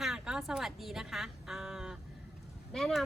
ค่ะก็สวัสดีนะคะแนะน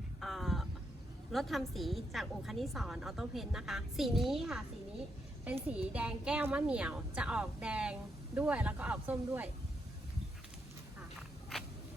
ำรถทำสีจากอู่คณิสอนออโต้เพนนะคะ สีนี้ค่ะสีนี้เป็นสีแดงแก้วมะเหมี่ยว จะออกแดงด้วยแล้วก็ออกส้มด้วย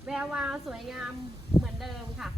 แวววาวสวยงามเหมือนเดิมค่ะ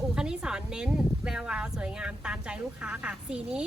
อู่คณิสอนเน้นแวววาวสวยงามตามใจลูกค้าค่ะ สีนี้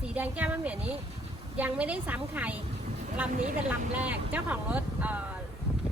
สีแดงแก้วมะเหมี่ยวนี้ ยังไม่ได้ซ้ำใครลำนี้เป็นลำแรกเจ้าของรถ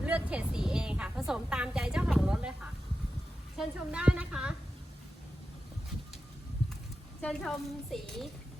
เลือกเฉดสีเองค่ะ ผสมตามใจเจ้าของรถเลยค่ะ เชิญชมได้นะคะ เชิญชมสี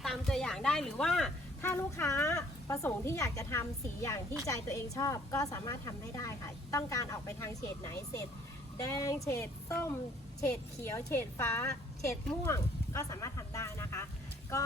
ตามตัวอย่างได้หรือว่าถ้าลูกค้าประสงค์ที่อยากจะทำสีอย่างที่ใจตัวเองชอบ ก็สามารถทำให้ได้ค่ะ ต้องการออกไปทางเฉดไหนเฉดแดงเฉดส้มเฉดเขียวเฉดฟ้าเฉดม่วง ก็สามารถทำได้นะคะ ก็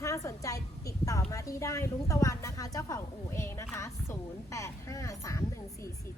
ถ้าสนใจติดต่อมาที่ได้ลุงตะวันนะคะ เจ้าของอู่เองนะคะ 085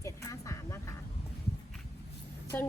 753 นะคะส่วน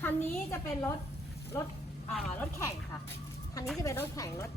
คันนี้จะเป็นรถรถอ่อรถแข่งค่ะ คันนี้จะเป็นรถแข่งรถ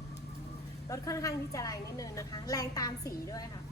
รถค่อนข้างที่จะแรงนิดนึงนะคะ แรงตามสีด้วยค่ะ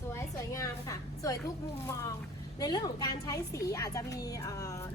สวยสวยงามค่ะ สวยทุกมุมมอง ในเรื่องของการใช้สีอาจจะมี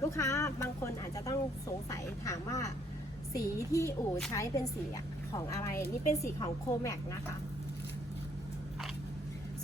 ลูกค้าบางคนอาจจะต้องสงสัยถามว่าสีที่อู่ใช้เป็นสีของอะไร นี่เป็นสีของโคแม็กนะคะ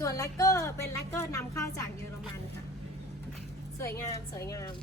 ส่วนแลกเกอร์เป็นแลกเกอร์นำเข้าจากเยอรมันค่ะ สวยงามสวยงาม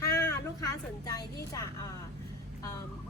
ถ้าลูกค้าสนใจที่จะ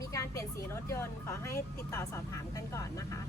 มีการเปลี่ยนสีรถยนต์ขอให้ติดต่อสอบถามกันก่อนนะคะ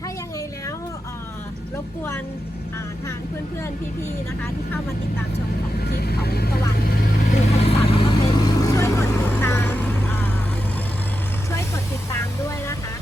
ถ้ายังไงแล้วรบกวนทางเพื่อนๆ พี่ๆ นะคะ ที่เข้ามาติดตามชมของคลิปของตะวันหรือคำสอนของเพนช่วยกดติดตามช่วยกดติดตามด้วยนะคะ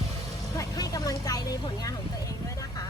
ให้กำลังใจในผลงานของตัวเองด้วยนะคะ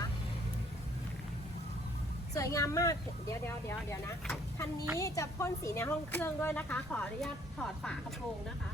สวยงามมาก เดี๋ยวเดี๋ยวเดี๋ยวเดี๋ยวนะ คันนี้จะพ่นสีในห้องเครื่องด้วยนะคะ ขออนุญาตถอดฝากระโปรงนะคะ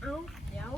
เอาเดี๋ยว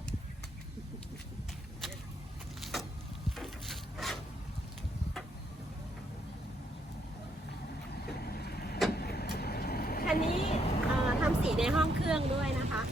คันนี้เอ่อทำสีในห้องเครื่องด้วยนะคะ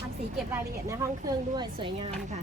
ทำสีเก็บรายละเอียดในห้องเครื่องด้วยสวยงามค่ะ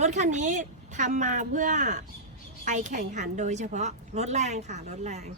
รถคันนี้ ทำมาเพื่อไปแข่งขันโดยเฉพาะรถแรงค่ะรถแรง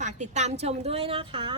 ฝากติดตามชมด้วยนะคะ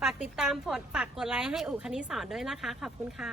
ฝากติดตามผลฝากกดไลค์ให้อูคณิสอนด้วยนะคะ ขอบคุณค่ะ